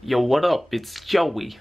Yo, what up? It's Joey.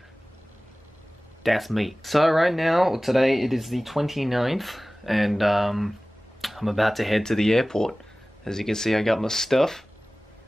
That's me. So right now, today it is the 29th, and um, I'm about to head to the airport. As you can see, I got my stuff,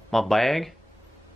my bag,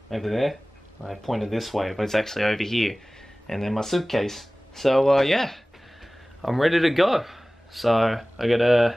over there. I pointed this way, but it's actually over here. And then my suitcase. So uh, yeah, I'm ready to go. So I gotta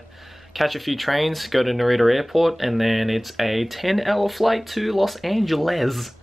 catch a few trains, go to Narita Airport, and then it's a 10 hour flight to Los Angeles.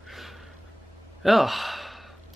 Oh,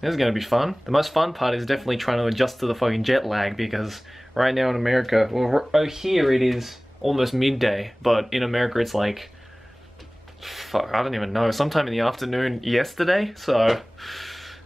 this is gonna be fun. The most fun part is definitely trying to adjust to the fucking jet lag because right now in America, well, oh, here it is almost midday, but in America it's like, fuck, I don't even know, sometime in the afternoon yesterday, so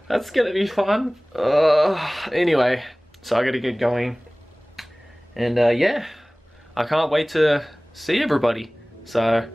that's gonna be fun. Uh, anyway, so I gotta get going. And uh, yeah, I can't wait to see everybody. So,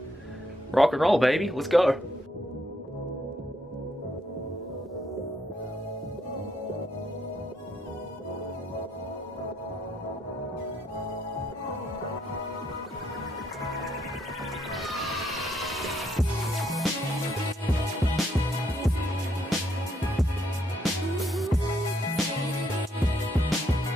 rock and roll, baby. Let's go.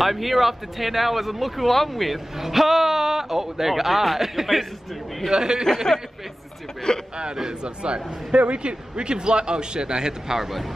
I'm here after 10 hours and look who I'm with. Ha! Oh, there you Oh, go. Ah. your face is too big. Your face is too big. Ah, it is. I'm sorry. Here, we can we can vlog. Oh shit! I hit the power button.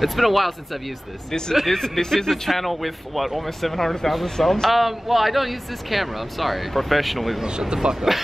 It's been a while since I've used this. This is this this is a channel with what almost 700,000 subs. Um. Well, I don't use this camera. I'm sorry. Professionalism. Shut the fuck up.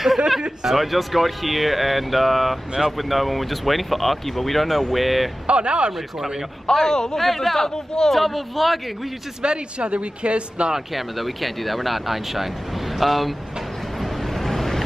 So I just got here and uh, met up with no one. We're just waiting for Aki, but we don't know where. Oh, now I'm recording. Oh, look, it's a now, double vlog. Double vlogging. We just met each other. We kissed. Not on camera though. We can't do that. We're not Einstein. Um.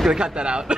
Gonna cut that out.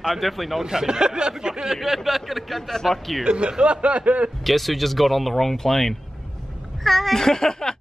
I'm definitely not cutting that. Out. Fuck gonna- you. I'm not gonna cut that Fuck you. Guess who just got on the wrong plane? Hi.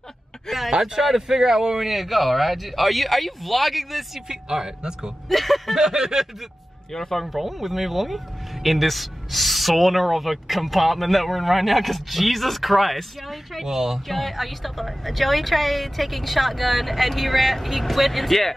I'm trying to figure out where we need to go. All right? Are you are you vlogging this? You all right? That's cool. You got a fucking problem with me vlogging? In this sauna of a compartment that we're in right now? Because Jesus Christ. Joey tried. Well- Joey, are you still on? Joey tried taking shotgun and he ran. He went into. Yeah.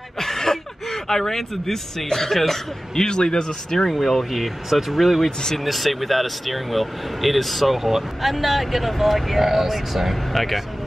I ran to this seat because usually there's a steering wheel here. So it's really weird to sit in this seat without a steering wheel. It is so hot. I'm not gonna vlog yet. I'll wait for Okay.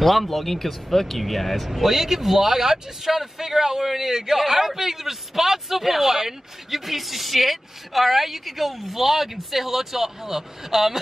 Well, I'm vlogging because fuck you guys. Well, you can vlog. I'm just trying to figure out where we need to go. Yeah, I'm being the responsible Yeah. one. You piece of shit. All right, you can go vlog and say hello to all. Hello. Um,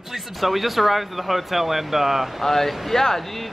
please subscribe. So we just arrived at the hotel and uh, Uh, yeah, dude.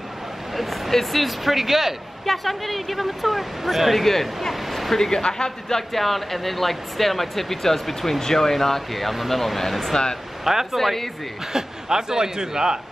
It's, it seems pretty good. Yeah, so I'm gonna give him a tour. Look. It's pretty good. Yeah. It's pretty good. I have to duck down and then like stand on my tippy toes between Joey and Aki. I'm the middleman. It's not. I have to like ain't easy. I have to like ain't do that.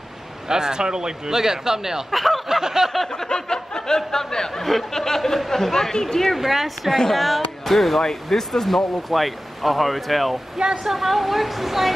That's Ah. total like dude. Look at camera. thumbnail. thumbnail. Lucky deer breast right now. Dude, like this does not look like a hotel. Yeah, so how it works is like,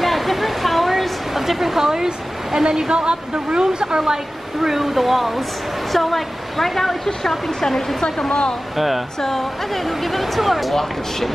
yeah, different towers of different colors, and then you go up, the rooms are like through the walls. So like, right now it's just shopping centers, it's like a mall. Yeah. So, I'm gonna go give it a tour. Walk of shame.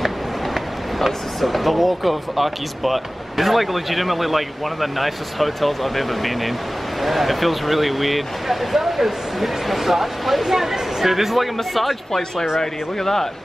Oh, this is so The walk of Aki's butt. This is like legitimately like one of the nicest hotels I've ever been in. It feels really weird. Is that like a massage place? Yeah, this is Dude, this is like a um, massage place like right here. Look at that.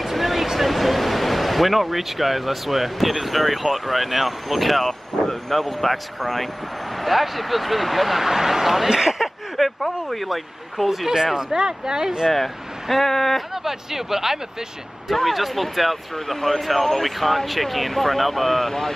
It's really expensive. We're not rich guys, I swear. It is very hot right now. Look how the Noble's back's crying. It actually feels really good now. On it. it probably like cools you Kiss down. his back, guys. Yeah. I don't uh, know about you, but I'm efficient. So we just looked out through the hotel, but we can't check in for another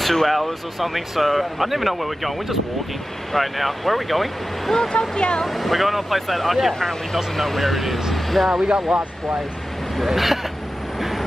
two hours or something. So I don't even know where we're going. We're just walking right now. Where are we going? Little Tokyo. We're going to a place that Aki Yeah. apparently doesn't know where it is. Nah, we got lost twice.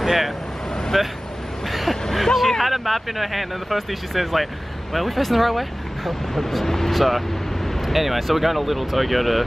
Yeah. But she had a map in her hand, and the first thing she says is like, "Well, are we facing the right way?" so Anyway, so we're going to Little Tokyo to.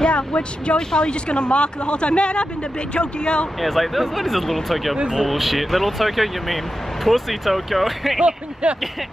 Yeah, which Joey's probably just gonna mock the whole time. Man, I've been to Big Tokyo. Yeah, it's like, this- what is this Little Tokyo bullshit? Little Tokyo, you mean Pussy Tokyo? Oh,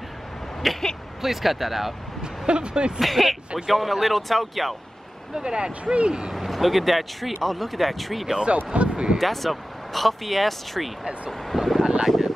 Please cut that out. Please. we're going to Little Tokyo. Look at that tree. Look at that tree. Oh, look at that tree, though. It's so puffy. That's a puffy ass tree. That's so puffy. I like that.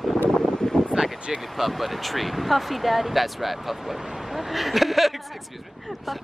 It's like a Jigglypuff, but a tree. Puffy Daddy. That's right, puff what? Excuse me.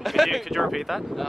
Could you, could you repeat that? No,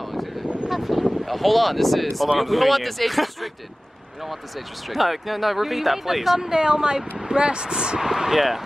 uh, hold on, this is. Hold on, we, we don't want it. this age restricted. We don't want this age restricted. No, no, no, You- repeat you that, made please. the thumbnail my breasts. Yeah.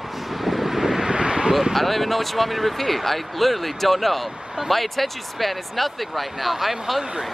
Well, I don't even know what you want me to repeat. I literally don't know. My attention span is nothing right now. I'm hungry.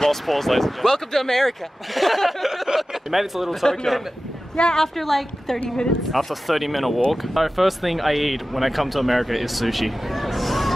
Lost pause, ladies and gentlemen. Welcome to America. We made it to Little Tokyo Yeah, after like 30 minutes. after 30 minute walk. My first thing I eat when I come to America is sushi.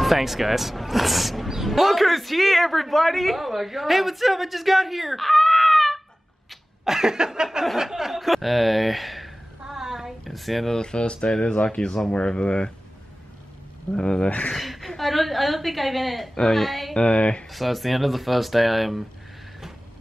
Thanks, guys. Look who's here, everybody! oh my god. Hey, what's up? I just got here. hey, Hi. it's the end of the first day. There's Aki somewhere over there. Over there. I don't. I don't think I'm in it. Oh, Hi. yeah. Hey. So it's the end of the first day. I'm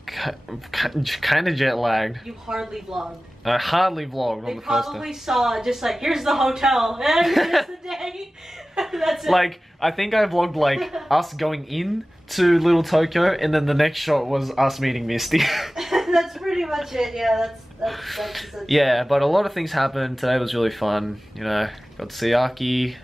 kind of jet lagged. You hardly vlogged. I hardly vlogged They on the first day. probably saw just like here's the hotel and here's the day. That's it. Like I think I vlogged like us going in to Little Tokyo, and then the next shot was us meeting Misty. that's pretty much it. Yeah, that's that's that's. that's yeah, but a lot of things happened. Today was really fun. You know, got to see Aki,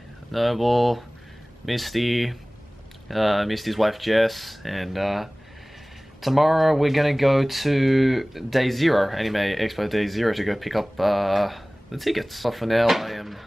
Noble, Misty, uh, Misty's wife Jess, and uh, tomorrow we're gonna go to Day Zero, Anime Expo Day Zero, to go pick up uh, the tickets. So for now, I am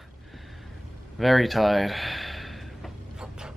very tired,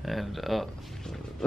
and uh,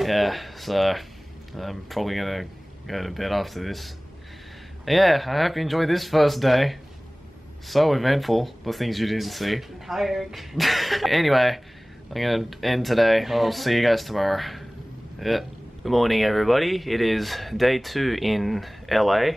yeah, so I'm probably gonna go to bed after this. Yeah, I hope you enjoyed this first day. So eventful, the things you didn't see. I'm tired. anyway, I'm gonna end today. I'll see you guys tomorrow. Yeah. Good morning, everybody. It is day two in LA. Are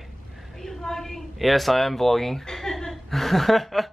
you vlogging? Yes, I am vlogging.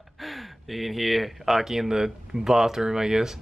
you can hear Aki in the bathroom, I guess.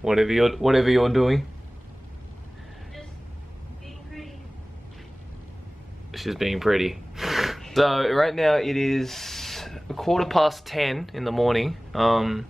Whatever you're, whatever you're doing. Just being pretty. She's being pretty. so right now it is a quarter past ten in the morning. Um,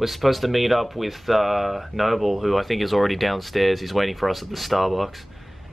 we're supposed to meet up with uh, Noble, who I think is already downstairs. He's waiting for us at the Starbucks,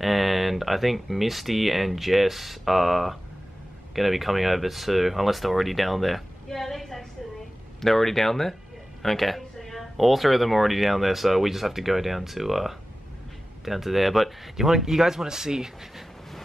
and I think Misty and Jess are gonna be coming over too, unless they're already down there. Yeah, they texted me. They're already down there. I Okay. so, yeah. All three of them are already down there, so we just have to go down to uh, down to there. But you want, you guys want to see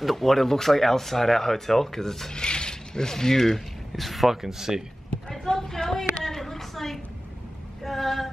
the, what it looks like outside our hotel? Because it's this view is fucking sick. I told Joey that it looks like, uh,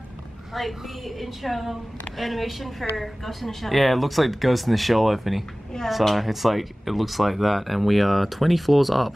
like the intro animation for Ghost in the Shell. Yeah, it looks like Ghost in the Shell opening. Yeah. So it's like it looks like that, and we are 20 floors up.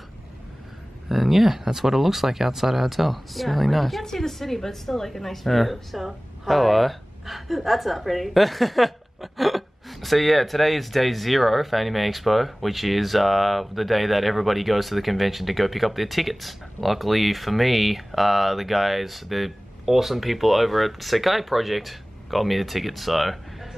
And yeah, that's what it looks like outside our hotel. It's Yeah, really nice. You can't see the city, but it's still like a nice view. Yeah. So. Hello. That's not pretty. so yeah, today is day zero for Anime Expo, which is uh, the day that everybody goes to the convention to go pick up their tickets. Luckily for me, uh, the guys, the awesome people over at Sekai Project got me the ticket, so That's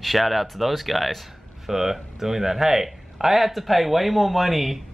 shout out to those guys for doing that. Hey, I had to pay way more money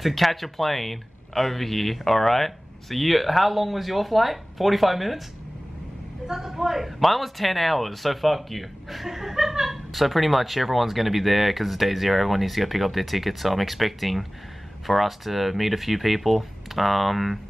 to catch a plane over here, alright? So you, how long was your flight? 45 minutes? It's not the point. Mine was 10 hours, so fuck you. So pretty much everyone's going to be there because it's day zero. Everyone needs to go pick up their tickets. So I'm expecting for us to meet a few people. Um,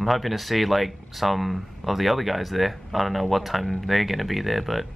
I'm hoping to see like some of the other guys there. I don't know what time they're going to be there, but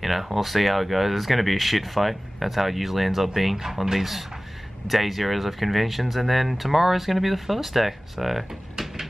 you know we'll see how it goes. It's going to be a shit fight. That's how it usually ends up being on these day zeros of conventions. And then tomorrow is going to be the first day. So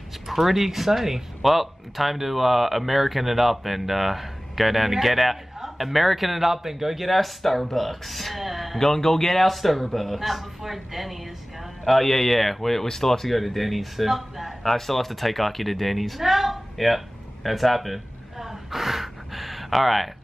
it's pretty exciting. Well, time to uh, American it up and uh, go down to get out. American it up? American it up and go get our Starbucks. Uh, Go and go get our Starbucks. Not before Denny's got Oh yeah, yeah. We, we still have to go to Denny's soon. Fuck that. I still have to take Aki to Denny's. No. Yeah, that's happening. Uh, All right,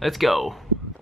let's go.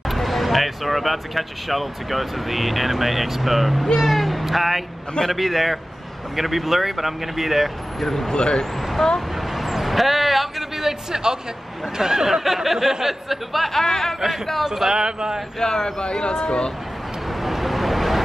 Hey, so we're about to catch a shuttle to go to the Anime Expo. Yay. Hi, I'm gonna be there. I'm gonna be blurry, but I'm gonna be there. Gonna be blurry. Oh, Hey, I'm gonna be there too. Okay. bye. Alright, I'm now. So, bye bye. Yeah, alright, bye. You know it's cool.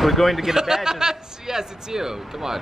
We're going to get a badge. yes, it's you. Come on.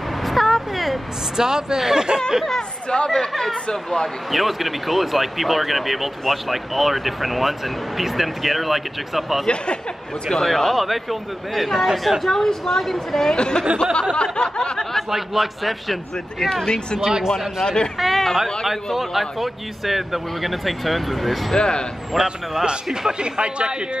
Stop it. Stop it. Stop it. It's so vlogging. You know what's gonna be cool is like people are gonna be able to watch like all our different ones and piece them together like a jigsaw puzzle. Yeah. What's It's going like, on? oh, they filmed it then. Hey guys, so Joey's vlogging today. It's like Vlogceptions. It, it Yeah. links into one another. Hey. I'm I, vlogging I while thought I thought you said that we were gonna take turns with this. Yeah. What happened to that? you fucking hijacked your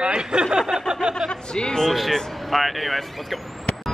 time. Jesus. Bullshit. Alright, anyways, let's go.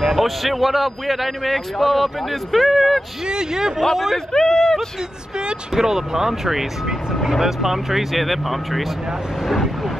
Oh shit, what up? We at Anime Expo up in this bitch! Yeah, yeah, boy! Up in this bitch! Up in this bitch! Look at all the palm trees. Are those palm trees? Yeah, they're palm trees.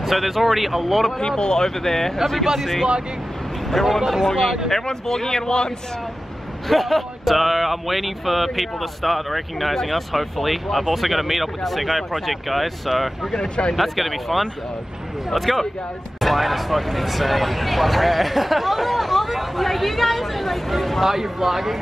So there's already a lot of people over there, as Everybody's you can see. vlogging. Everyone's Everybody's vlogging. Everyone's vlogging at once. so I'm waiting for people to start recognizing us, hopefully. I've also got to meet up with the Sekai Project guys, so We're gonna try That's gonna be fun. let's go. Flying is fucking insane. all the, all the, like you guys are like. Oh, you're vlogging?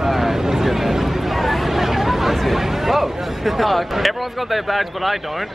Alright, that's good, man. That's good. Whoa! Oh, Everyone's got their badge, but I don't.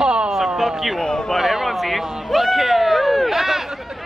oh. So fuck you all, but everyone's here.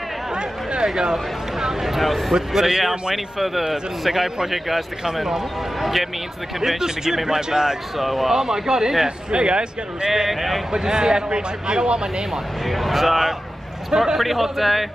There you go. so yeah, I'm waiting for the Sekai Project guys to come and get me into the convention to give me my badge. So uh, Oh my god, yeah. Hey guys. Hey. But you see, I don't, want my, I don't want my name on it. So it's a pretty hot day.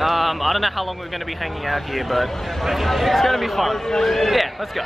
Um, I don't know how long we're going to be hanging out here, but it's going to be fun. Yeah, let's go.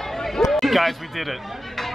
Guys, we did it.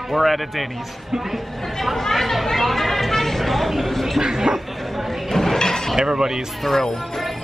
We're at a Denny's. Everybody is thrilled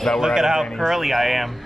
that we're Look at, at how Denny's. curly I am.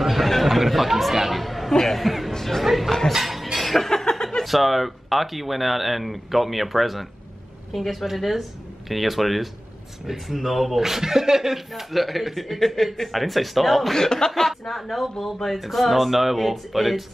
I'm gonna fucking stab you. Yeah. so Aki went out and got me a present. Can you guess what it is? Can you guess what it is? It's noble. No, it's, it's, it's, I didn't say no, stop. it's not noble, but it's, close. It's close. not noble, but it's-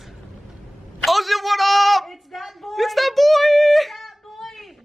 Oh shit, what up? It's that boy. It's that boy! That boy.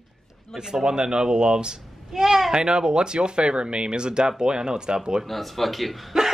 Look It's the one that Noble loves. Yeah. Hey Noble, what's your favorite meme? Is it that boy? I know it's that boy. No, it's fuck you.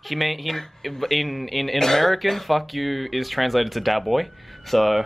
He mean he in in in American, fuck you is translated to that boy. So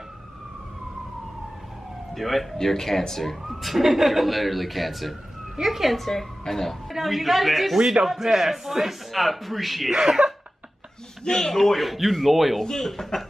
Do it. You're cancer. You're literally cancer. You're cancer. I know. No, um, We you the gotta best. do the We the sponsorship best. voice. I appreciate you. Yeah. You're loyal. you loyal. Yeah.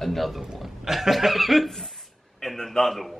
Another one. and another one.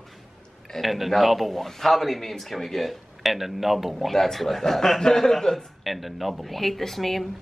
And another one. How many memes can we get? And another one. That's what I thought. and another I one. hate this meme.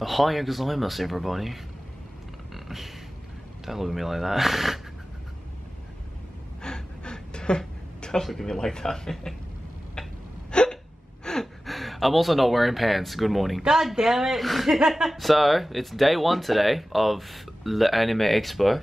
Ohayo gozaimasu, everybody. Don't look at me like that. Don't look at me like that, man. I'm also not wearing pants. Good morning. God damn it. So it's day one today of the Anime Expo,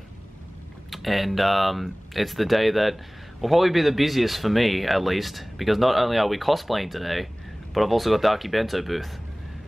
and um, it's the day that will probably be the busiest for me, at least, because not only are we cosplaying today, but I've also got the Akibento booth.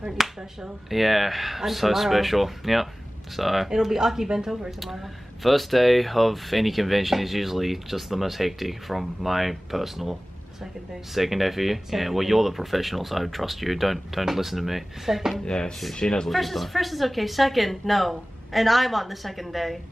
Aren't you special? Yeah, And so tomorrow. special. Yeah. So It'll be Aki bent over tomorrow. first day of any convention is usually just the most hectic from my personal. Second day. Second day for you? yeah. Well, day. you're the professional, so I trust you. Don't don't listen to me. Second. Yeah, she, she knows what First she's is doing. first is okay. Second, no. And I'm on the second day.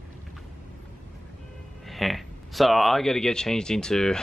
Heh. So I got to get changed into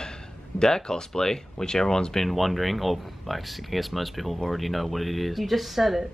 that cosplay, which everyone's been wondering, or I guess most people already know what it is. You just said it.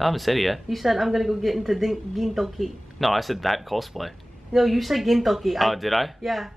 I haven't said it yet. You said I'm gonna go get into Gintoki. No, I said that cosplay. No, you said Gintoki. I- Oh, did I? yeah.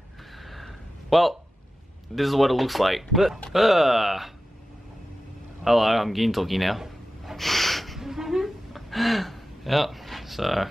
Well, this is what it looks like. But, uh, hello, I'm Gintoki now. yeah, so.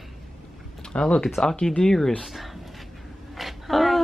Oh, look, it's Aki Dearest. Hi.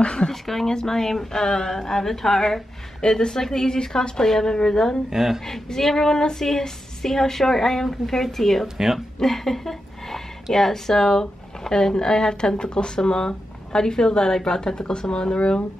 I'm just going as my uh, avatar. Uh, This is like the easiest cosplay I've ever done. Yeah, You see, everyone will see see how short I am compared to you. yeah. yeah. So, and I have tentacle sama. How do you feel that I brought tentacle sama in the room?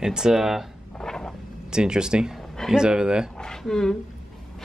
It's, uh, it's interesting. He's over there. Hmm.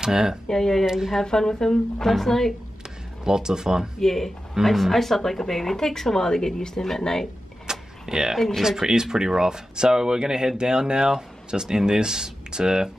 Yeah, Yeah, yeah, yeah. You had fun with him last night. lots of fun. Yeah. Mhm. I, I slept like a baby. It takes a while to get used to him at night. Yeah, he's, pre- he's pretty rough. So we're gonna head down now, just in this to,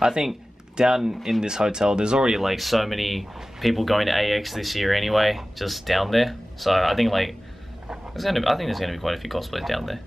I think down in this hotel, there's already like so many people going to AX this year anyway, just down there. So I think like there's gonna, I think there's gonna be quite a few cosplays down there.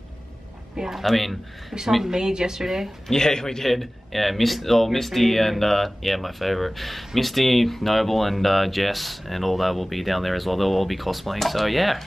Yeah. I mean, We saw Mage yesterday. yeah, we did. Yeah, Mist, oh, Misty and uh, yeah, my favorite, Misty, Noble, and uh, Jess, and all that will be down there as well. They'll all be cosplaying. So yeah,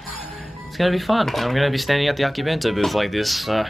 it's gonna be fun. I'm gonna be standing at the Akibento booth like this. So.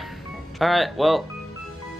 All right, well,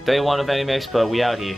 day one of Anime Expo, we out here.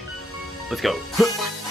Let's go.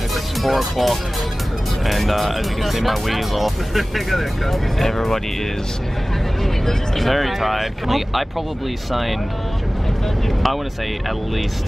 it's four o'clock, and uh, as you can see, my Wii is off. Everybody is very tired. I probably signed, I want to say at least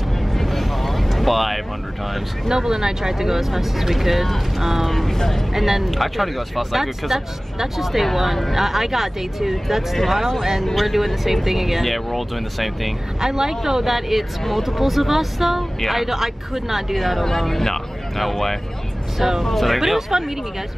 500 times. Noble and I tried to go as fast as we could, um, and then I tried to go as fast as I could that's because that's that's just day one. I, I got day two. That's tomorrow, and we're doing the same thing again. yeah, we're all doing the same thing. I like though that it's multiples of us though. Yeah. I, don't- I could not do that alone. No, no way. So, So but it was fun meeting you guys.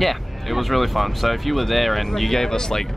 Yeah, it was really fun. So if you were there and you gave us like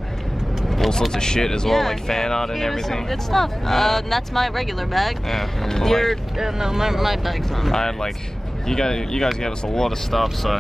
all sorts of shit as well, like fan art and everything. Good stuff. Uh, and that's my regular bag. Yeah. Your uh, no, my my bag's on. I had like you guys you guys gave us a lot of stuff so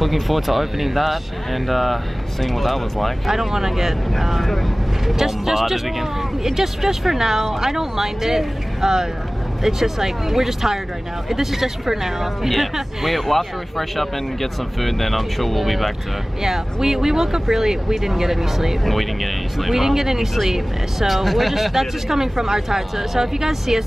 looking forward to opening that and uh, seeing what that was like. I don't want to get um, just just just again? just just for now. I don't mind it. Uh, it's just like we're just tired right now. This is just for now. Yeah. We, well, after Yeah. we fresh up and get some food then I'm sure we'll be back to Yeah, we we woke up really. We didn't get any sleep. we didn't get any sleep. We huh? didn't get any sleep, so we're just that's just coming from our tired. So, so if you guys see us,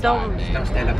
don't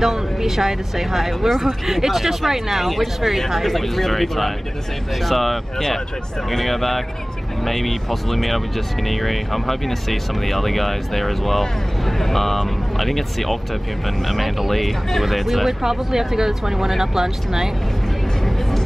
don't be shy to say hi. We're it's just right now. We're just very tired. We're just very tired. So yeah, we're gonna go back, maybe possibly meet up with Jessica Negri. I'm hoping to see some of the other guys there as well. Um, I didn't get to see Octopimp and Amanda Lee who were there We would probably have to go to 21 and Up Lounge tonight,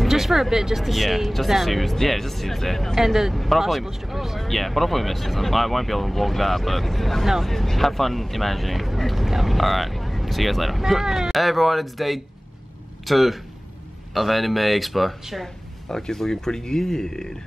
just for a bit, just to yeah, see just them to see who's yeah, just to see who's there. and the But possible probably- strippers. Yeah, but I'll probably miss them. I won't be able to vlog that, but No. have fun imagining. Alright, see you guys later. Hey everyone, it's day two of Anime Expo. Sure. Aki's looking pretty good.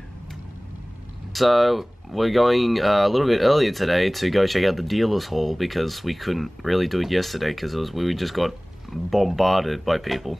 So we're going uh, a little bit earlier today to go check out the dealers hall because we couldn't really do it yesterday because it was we just got bombarded by people.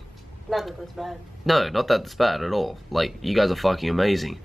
Not that that's bad. No, not that it's bad at all. Like you guys are fucking amazing,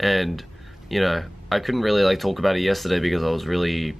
and you know I couldn't really like talk about it yesterday because I was really,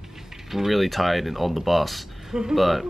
really tired and on the bus. but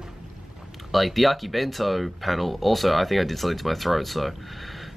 like the Akibento panel, also I think I did something to my throat, so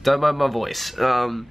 don't mind my voice. Um,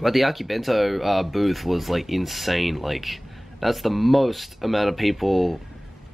but the Akibento uh, booth was like insane. Like that's the most amount of people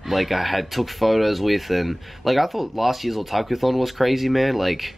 like I had took photos with, and like I thought last year's Otakuthon was crazy, man. Like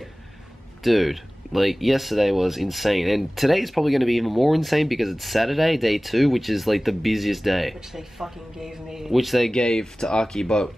dude, like yesterday was insane, and today is probably going to be even more insane because it's Saturday, day two, which is like the busiest day, Which they fucking gave me. which they gave to Aki, but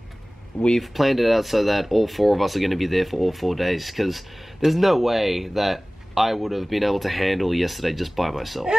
we've planned it out so that all four of us are going to be there for all four days because there's no way that I would have been able to handle yesterday just by myself.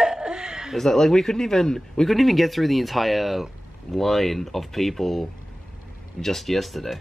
It's like, like we couldn't even we couldn't even get through the entire line of people just yesterday.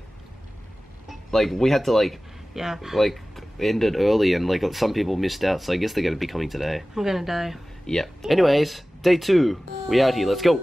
Like we had to like Yeah, like ended early and like some people missed out so i guess they're to be coming today I'm gonna die. yeah anyways Day two. We out here. Let's go.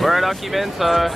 We're at Akibento.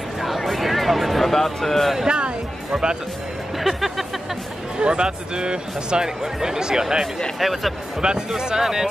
We're about to. Die. We're about to. we're about to do a signing. Wait, wait, Missy, hey, Missy. Hey, what's up? We're about to do a signing.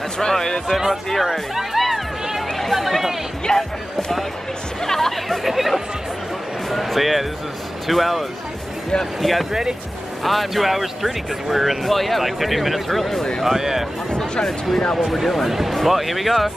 That's right. Oh, it's, everyone's here already. so yeah, this is two hours. Yeah. You guys ready? I'm Two hours 30 because we're in Well, yeah, like we- we're 15 minutes early. early. Oh yeah. I'm still trying to tweet out what we're doing. Well, here we go.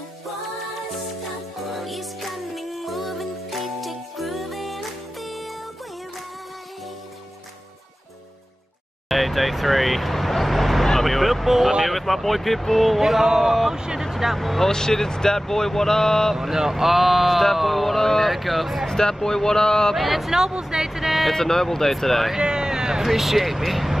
Three. I'm here, with, I'm here with my boy Pitbull. What up? Oh shit, it's that boy. Oh shit, it's Dad Boy. What up? Oh no. Oh. Uh, Stat boy, what up? There it goes. Stat Boy. What up? And it's Noble's Day today. It's a noble day today. Yeah. Appreciate me.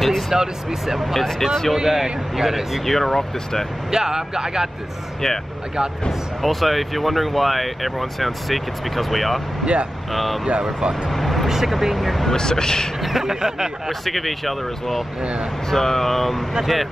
Please notice me, senpai. It's it's your day. You Yeah, gotta you, you gotta rock this day. yeah, I'm, I got this. Yeah. I got this. Also, if you're wondering why everyone sounds sick, it's because we are. Yeah. Um, Yeah, we're fucked. We're sick of being here. We're, si- we're sick of each other as well. Yeah. So um, yeah.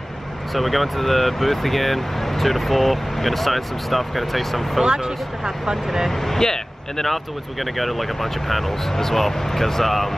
So we're going to the booth again, two to four. Gonna sign some stuff. Gonna take some photos. We'll actually get to have fun today. Yeah, and then afterwards we're gonna go to like a bunch of panels as well because um,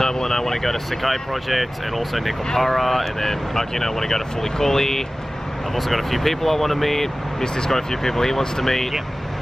Noble and I want to go to Sekai Project and also Nekopara, and then Aki and I want to go to Fooly Cooly. I've also got a few people I want to meet. Misty's got a few people he wants to meet.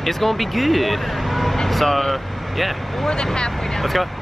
It's gonna be good. So yeah, More than halfway down. let's go.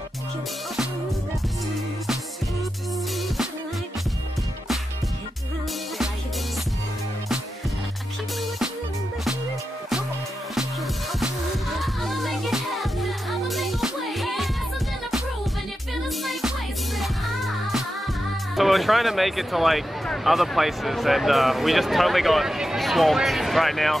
To make it to like other places, and uh, we just totally got swamped right now.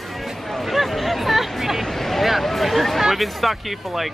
we've been stuck here for like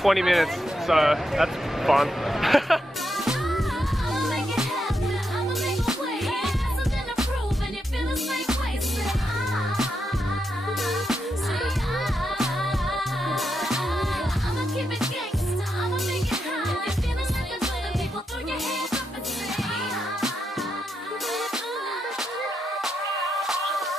20 minutes, so that's fun.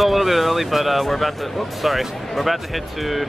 It's a little bit early, but uh, we're about to. Oops, sorry, we're about to head to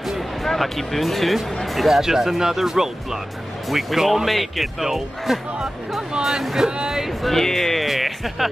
Akibento. It's just another roadblock. We, We gonna gonna make it though. Oh, come on, guys. Yeah.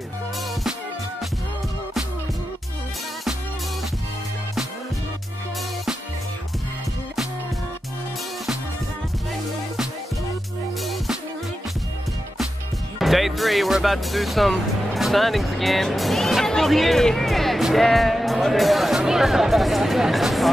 Day three, we're about to do some signings again. I'm still here. Yeah.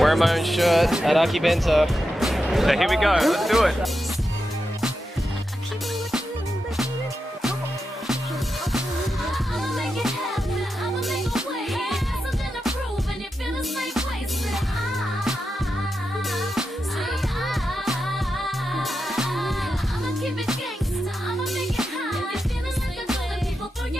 Wearing my own shirt at Aki Bento. So here we go, let's do it.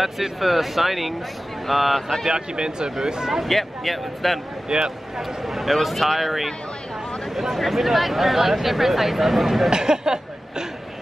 That's it for signings uh, at the Aki Bento booth. Yep, yep, it's done. Yep. It was tiring. Person bags are like different sizes.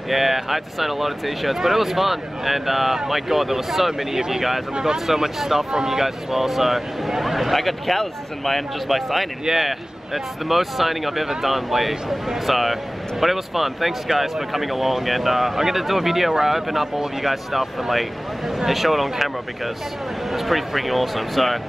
Yeah, I had to sign a lot of t-shirts, but it was fun. And uh, my god, there were so many of you guys, and we got so much stuff from you guys as well, so I got calluses in mine just by signing. yeah, it's the most signing I've ever done, like, so, but it was fun. Thanks guys for coming along, and uh, I'm gonna do a video where I open up all of you guys' stuff and like, and show it on camera because it's pretty freaking awesome, so.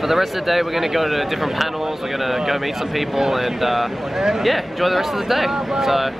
For the rest of the day, we're gonna go to different panels, we're gonna go meet some people, and uh, yeah, enjoy the rest of the day, so.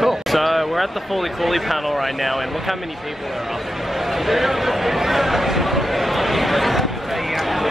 Cool. So we're at the Fooly Cooly panel right now, and look how many people there are.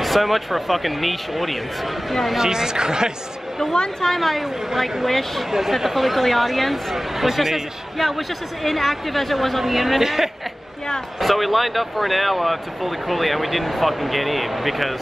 So much for a fucking niche audience. Yeah, know, Jesus right? Christ. The one time I like wish that the fully fully audience was Was just as niche. yeah was just as inactive as it was on the internet. yeah. So we lined up for an hour to Fooly Cooly, and we didn't fucking get in because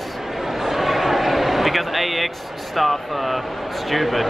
because AX staff are stupid,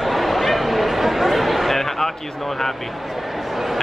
and Aki is not happy.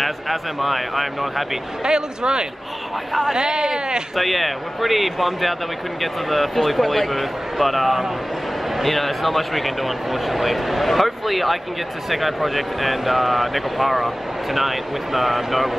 As as am I. I am not happy. Hey, it looks Ryan. Oh my god. Hey. So yeah, we're pretty bummed out that we couldn't get to the Fooly Cooly booth, but um. You know, there's not much we can do, unfortunately. Hopefully, I can get to Sekai Project and uh, Nekopara tonight with uh, Noble.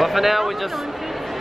But for now, we just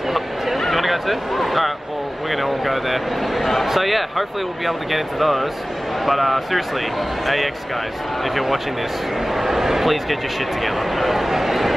you wanna go too? Alright, well we're gonna all go there. So yeah, hopefully we'll be able to get into those. But uh, seriously, AX guys, if you're watching this, please get your shit together.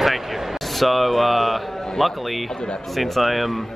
Thank you. So uh, luckily, since I am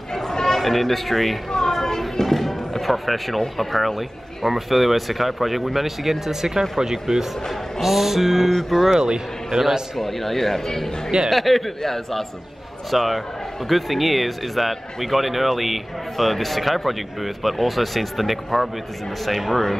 an industry a professional apparently, I'm affiliated with Sekai Project, we managed to get into the Sekai Project booth oh. super early. And Yeah, that's nice- cool. You know, you have to. Yeah. yeah, it's awesome. So the good thing is, is that we got in early for this Sekai project booth, but also since the Nekopara booth is in the same room,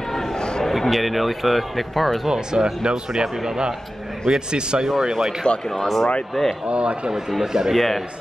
we can get in early for Nekopara as well. So Noel's pretty happy about that. We get to see Sayori like Fucking awesome. right there. Oh, I can't wait to look at it. Yeah. face.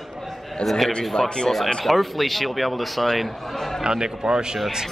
And It's gonna be to, like, fucking awesome, and hopefully she'll be able to sign our Nekopara shirts.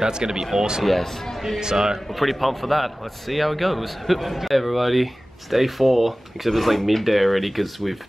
That's gonna be awesome. Yes. So we're pretty pumped for that. Let's see how it goes. hey everybody, it's day four, except it's like midday already because we've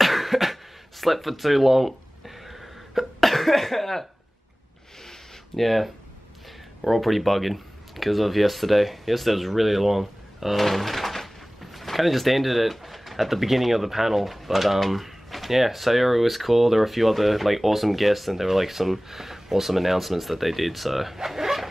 slept for too long. yeah, we're all pretty bugging because of yesterday. Yesterday was really long. Um, kind of just ended it at the beginning of the panel, but um, yeah, Sayori was cool. There were a few other like awesome guests, and there were like some awesome announcements that they did. So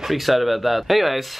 pretty excited about that. Anyways,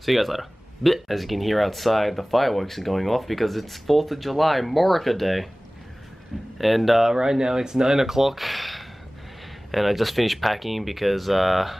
see you guys later. Bleh. As you can hear outside, the fireworks are going off because it's 4th of July, Morica Day. And uh, right now it's 9 o'clock. And I just finished packing because uh,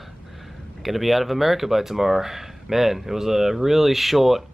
I'm gonna be out of America by tomorrow. Man, it was a really short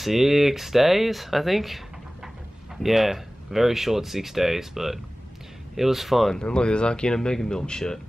six days, I think. Yeah, very short six days, but it was fun. And look, there's Aki in a Mega Milk shirt.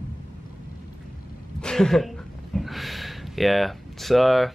yeah, so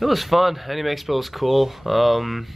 it was fun. Anime Expo was cool. Um,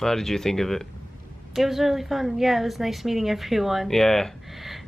how did you think of it? It was really fun. Yeah, it was nice meeting everyone. Yeah,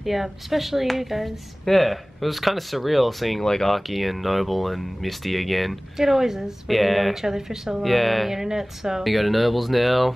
Yeah, especially you guys. yeah. It was kind of surreal seeing like Aki and Noble and Misty again. It always is. We Yeah. know each other for so long Yeah. on the internet, so We go to Noble's now.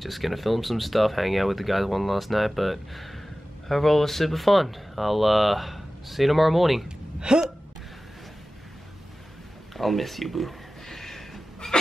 Just gonna film some stuff, hang out with the guys one last night, but overall it was super fun. I'll uh, see you tomorrow morning. I'll miss you, boo.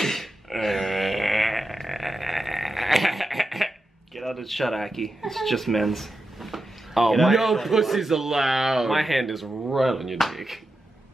Get out of the shut, Aki. It's just men's. Oh, my- No pussies allowed. My hand is right on your dick.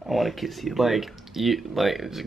I want to kiss you. boo. Like you, like. it's-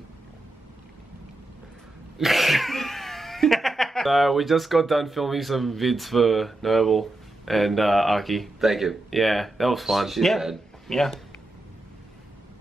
so we just got done filming some vids for Noble and uh, Aki. Thank you. Yeah, that was fun. She's Yeah. dead. yeah.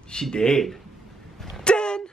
She did. Den.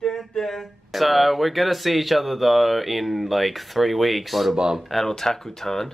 Den, den. So we're gonna see each other though in like three weeks Photobomb. at Otakuthon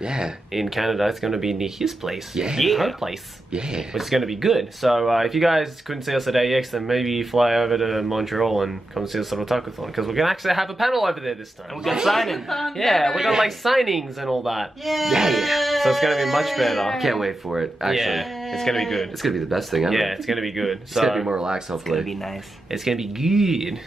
Yeah. in Canada. It's gonna be near his place. Yeah. Her place. Yeah. Which is gonna be good. So uh, if you guys couldn't see us at AX, then maybe fly over to Montreal and come see us at Otakuthon because we're gonna actually have a panel over there this time. We got signing. Yeah, we got like signings and all that. Yeah. yeah. So it's gonna be much better. I can't wait for it. Actually, Yeah, it's gonna be good. it's gonna be the best thing ever. Yeah, it's gonna be good. It's So gonna be more relaxed, hopefully. It's gonna be nice. it's gonna be good.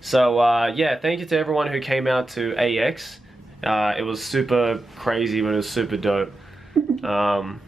So uh, yeah, thank you to everyone who came out to AX Uh, it was super crazy, but it was super dope. Um,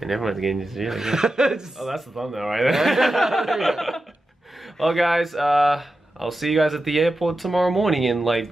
and everyone's getting this video. oh, that's the thumbnail right there. well, guys, uh, I'll see you guys at the airport tomorrow morning in like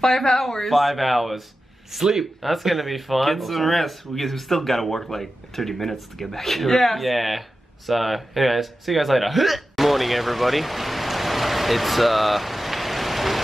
Five hours. five hours. Sleep. That's gonna be fun. Get some rest. We, we still gotta work like 30 minutes to get back here. Yeah. Yeah. So, anyways, see you guys later. Good morning, everybody. It's uh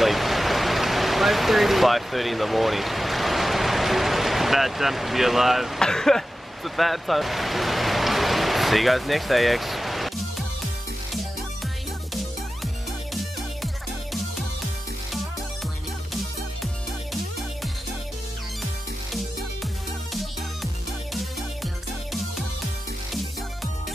like 5:30. 5:30 in the morning. Bad time to be alive. it's a bad time. See you guys next AX.